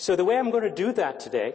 So the way I'm going to do that today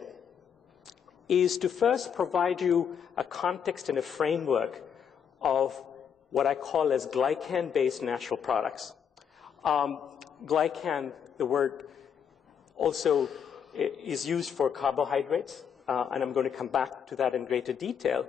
is to first provide you a context and a framework of what I call as glycan-based natural products. Um, glycan, the word also is used for carbohydrates, uh, and I'm going to come back to that in greater detail.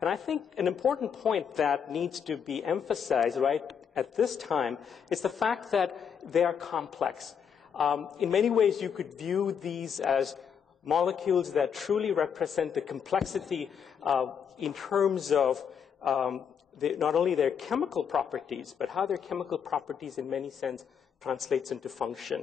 And I think an important point that needs to be emphasized right at this time is the fact that they are complex. Um, in many ways, you could view these as molecules that truly represent the complexity uh, in terms of um, the, not only their chemical properties, but how their chemical properties in many sense translates into function.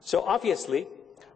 So obviously,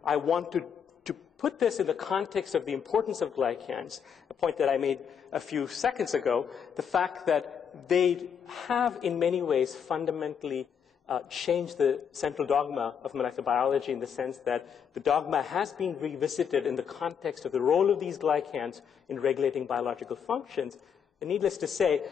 I want to, to put this in the context of the importance of glycans, a point that I made a few seconds ago, the fact that they have in many ways fundamentally uh, changed the central dogma of molecular biology in the sense that the dogma has been revisited in the context of the role of these glycans in regulating biological functions. And needless to say,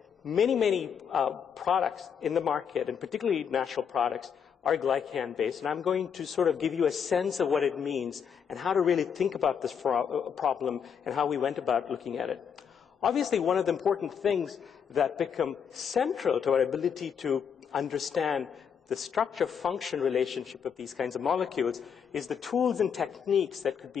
many, many uh, products in the market, and particularly natural products, are glycan-based. And I'm going to sort of give you a sense of what it means and how to really think about this uh, problem and how we went about looking at it. Obviously, one of the important things that become central to our ability to understand the structure-function relationship of these kinds of molecules is the tools and techniques that could be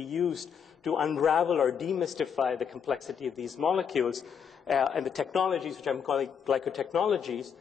used to unravel or demystify the complexity of these molecules uh, and the technologies, which I'm calling glycotechnologies,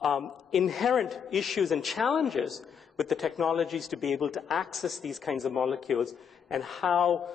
um, inherent issues and challenges with the technologies to be able to access these kinds of molecules and how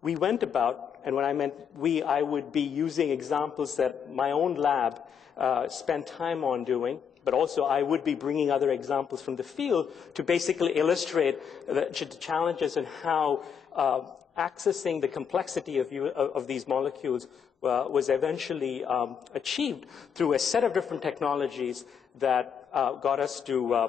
we went about, and when I meant we, I would be using examples that my own lab uh, spent time on doing, but also I would be bringing other examples from the field to basically illustrate the challenges and how uh, accessing the complexity of, you, of, these molecules uh, was eventually um, achieved through a set of different technologies that uh, got us to uh,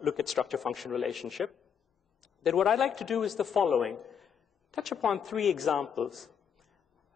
look at structure-function relationship. Then what I'd like to do is the following touch upon three examples.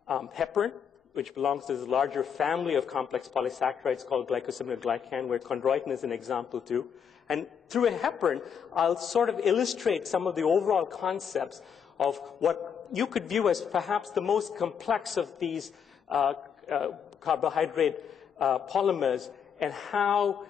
Um, heparin, which belongs to this larger family of complex polysaccharides called glycosaminoglycan, where chondroitin is an example too. And through a heparin, I'll sort of illustrate some of the overall concepts of what you could view as perhaps the most complex of these uh, uh, carbohydrate uh, polymers and how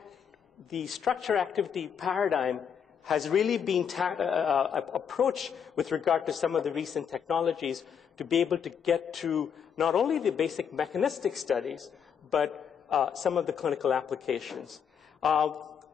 the structure activity paradigm has really been uh, uh, approached with regard to some of the recent technologies to be able to get to not only the basic mechanistic studies, but uh, some of the clinical applications. Uh,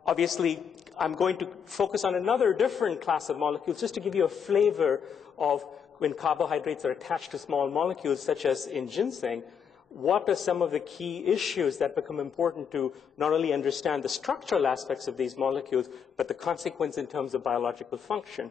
obviously, I'm going to focus on another different class of molecules just to give you a flavor of when carbohydrates are attached to small molecules, such as in ginseng, what are some of the key issues that become important to not only understand the structural aspects of these molecules, but the consequence in terms of biological function.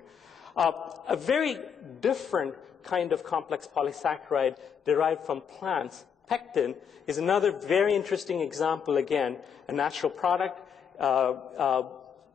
Uh, a very different kind of complex polysaccharide derived from plants, pectin, is another very interesting example, again, a natural product. Uh, uh,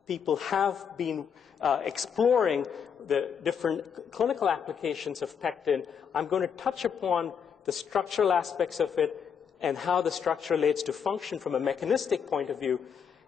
people have been uh, exploring the different clinical applications of pectin. I'm going to touch upon the structural aspects of it, and how the structure relates to function from a mechanistic point of view.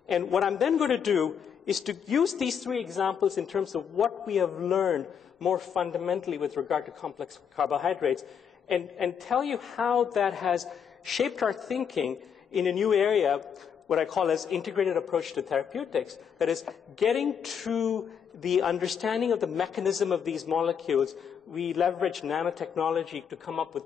And what I'm then going to do is to use these three examples in terms of what we have learned more fundamentally with regard to complex carbohydrates and, and tell you how that has shaped our thinking in a new area, what I call as integrated approach to therapeutics. That is, getting to the understanding of the mechanism of these molecules we leverage nanotechnology to come up with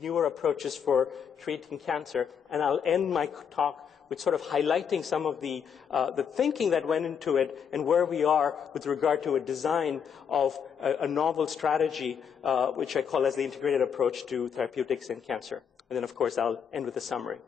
newer approaches for treating cancer. And I'll end my talk with sort of highlighting some of the, uh, the thinking that went into it and where we are with regard to a design of a, a novel strategy, uh, which I call as the integrated approach to therapeutics in cancer. And then, of course, I'll end with a summary.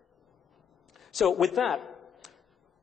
So with that,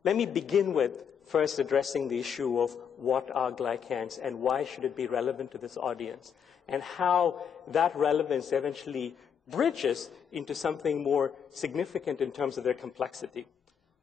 let me begin with first addressing the issue of what are glycans and why should it be relevant to this audience and how that relevance eventually bridges into something more significant in terms of their complexity.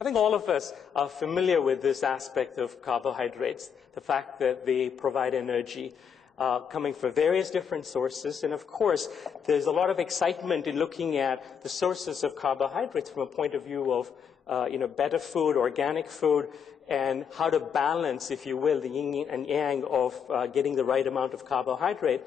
I think all of us are familiar with this aspect of carbohydrates, the fact that they provide energy uh, coming from various different sources. And of course, there's a lot of excitement in looking at the sources of carbohydrates from a point of view of uh, you know, better food, organic food, and how to balance, if you will, the yin and yang of uh, getting the right amount of carbohydrate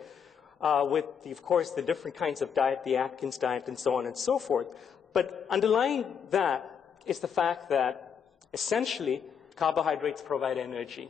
uh, with, the, of course, the different kinds of diet, the Atkins diet, and so on and so forth. But underlying that is the fact that essentially carbohydrates provide energy.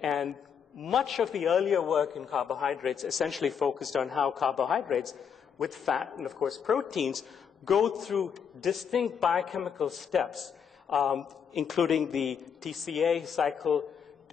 And much of the earlier work in carbohydrates essentially focused on how carbohydrates, with fat and, of course, proteins, go through distinct biochemical steps, um, including the TCA cycle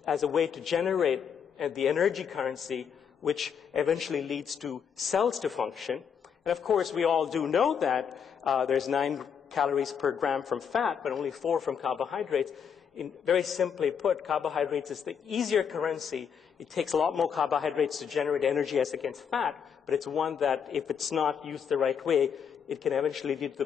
as a way to generate uh, the energy currency, which eventually leads to cells to function. And of course, we all do know that uh, there's nine calories per gram from fat, but only four from carbohydrates. In, very simply put, carbohydrates is the easier currency. It takes a lot more carbohydrates to generate energy as against fat, but it's one that, if it's not used the right way, it can eventually lead to the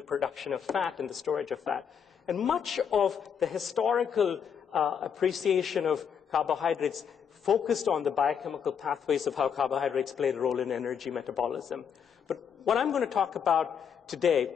production of fat and the storage of fat. And much of the historical uh, appreciation of carbohydrates focused on the biochemical pathways of how carbohydrates played a role in energy metabolism. But what I'm going to talk about today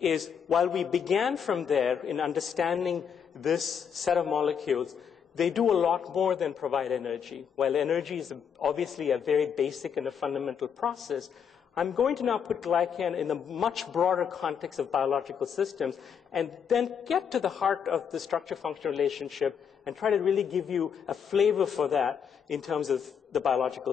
is while we began from there in understanding this set of molecules, they do a lot more than provide energy. While energy is obviously a very basic and a fundamental process, I'm going to now put glycan in a much broader context of biological systems and then get to the heart of the structure-function relationship and try to really give you a flavor for that in terms of the biological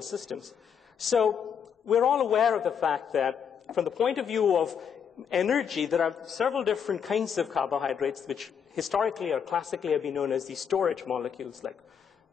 systems. So we're all aware of the fact that from the point of view of energy, there are several different kinds of carbohydrates which historically or classically have been known as the storage molecules like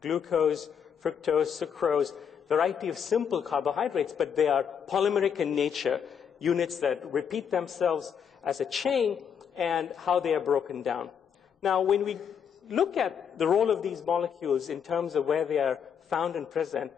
glucose, fructose, sucrose, variety of simple carbohydrates, but they are polymeric in nature, units that repeat themselves as a chain and how they are broken down. Now, when we look at the role of these molecules in terms of where they are found and present,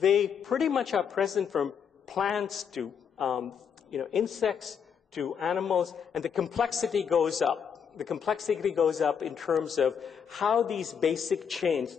they pretty much are present from plants to um, you know, insects to animals, and the complexity goes up. The complexity goes up in terms of how these basic chains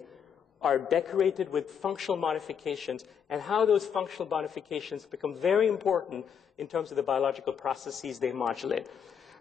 are decorated with functional modifications and how those functional modifications become very important in terms of the biological processes they modulate.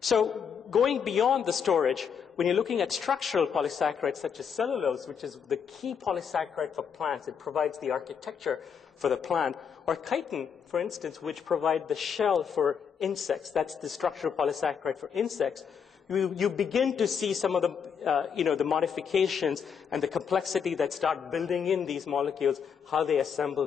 So going beyond the storage, when you're looking at structural polysaccharides such as cellulose, which is the key polysaccharide for plants, it provides the architecture for the plant, or chitin, for instance, which provide the shell for insects, that's the structural polysaccharide for insects, you, you begin to see some of the, uh, you know, the modifications and the complexity that start building in these molecules, how they assemble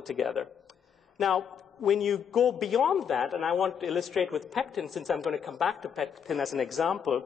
together. Now, when you go beyond that, and I want to illustrate with pectin, since I'm going to come back to pectin as an example,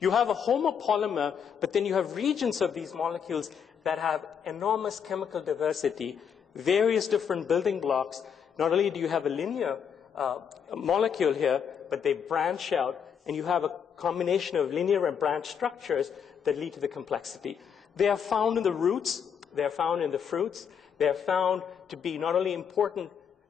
you have a homopolymer, but then you have regions of these molecules that have enormous chemical diversity, various different building blocks. Not only do you have a linear uh, molecule here, but they branch out, and you have a combination of linear and branch structures that lead to the complexity. They are found in the roots, they are found in the fruits, they are found to be not only important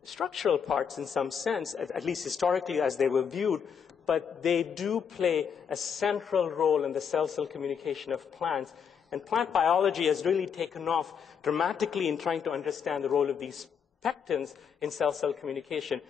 structural parts in some sense, at, at least historically as they were viewed, but they do play a central role in the cell-cell communication of plants. And plant biology has really taken off dramatically in trying to understand the role of these pectins in cell-cell communication.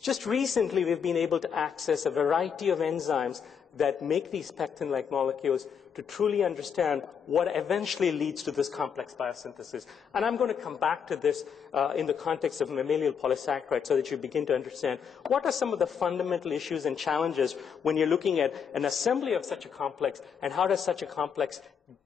Just recently, we've been able to access a variety of enzymes that make these pectin-like molecules to truly understand what eventually leads to this complex biosynthesis. And I'm going to come back to this uh, in the context of mammalian polysaccharides so that you begin to understand what are some of the fundamental issues and challenges when you're looking at an assembly of such a complex and how does such a complex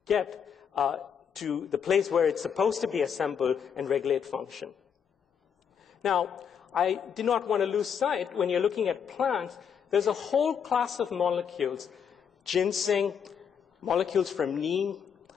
get uh, to the place where it's supposed to be assembled and regulate function. Now, I do not want to lose sight when you're looking at plants there's a whole class of molecules, ginseng, molecules from neem,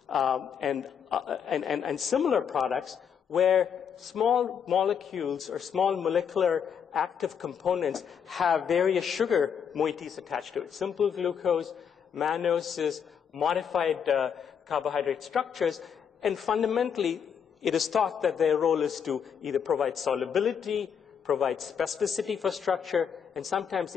um, and, uh, and, and, and similar products, where small molecules or small molecular active components have various sugar moieties attached to it. Simple glucose, mannoses, modified uh, carbohydrate structures, and fundamentally, it is thought that their role is to either provide solubility, provide specificity for structure, and sometimes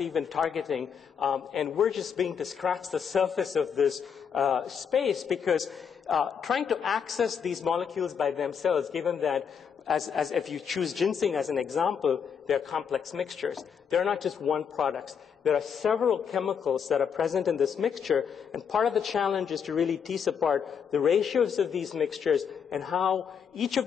even targeting. Um, and we're just being to scratch the surface of this uh, space because uh, trying to access these molecules by themselves, given that as, as if you choose ginseng as an example, they're complex mixtures. They're not just one product. There are several chemicals that are present in this mixture, and part of the challenge is to really tease apart the ratios of these mixtures and how each of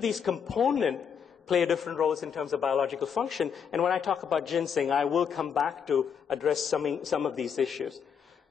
these components play different roles in terms of biological function. And when I talk about ginseng, I will come back to address some, some of these issues.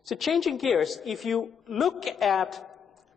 So changing gears, if you look at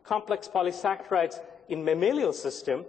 complex polysaccharides in mammalian system,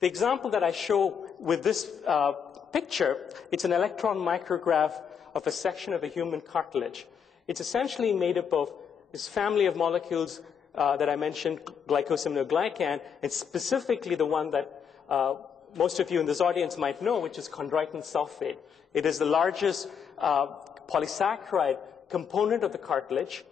the example that I show with this uh, picture, it's an electron micrograph of a section of a human cartilage. It's essentially made up of this family of molecules uh, that I mentioned, glycosaminoglycan, and specifically the one that uh, most of you in this audience might know, which is chondroitin sulfate. It is the largest uh, polysaccharide component of the cartilage,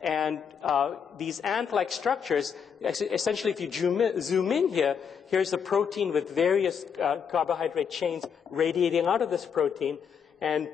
and uh, these ant-like structures, essentially if you zoom in, here, here's a protein with various uh, carbohydrate chains radiating out of this protein. And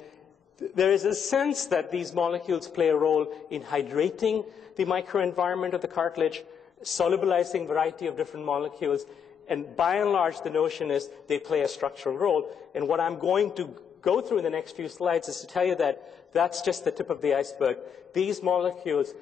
th there is a sense that these molecules play a role in hydrating the microenvironment of the cartilage, solubilizing a variety of different molecules. And by and large, the notion is they play a structural role. And what I'm going to go through in the next few slides is to tell you that that's just the tip of the iceberg. These molecules,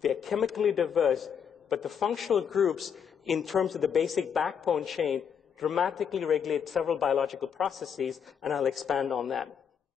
they're chemically diverse, but the functional groups, in terms of the basic backbone chain, dramatically regulate several biological processes, and I'll expand on that.